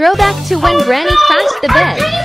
Throwback to when Granny crashed the bed.